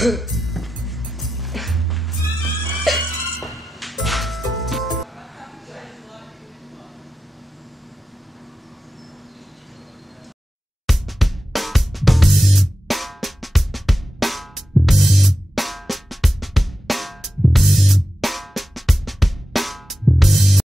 Ugh.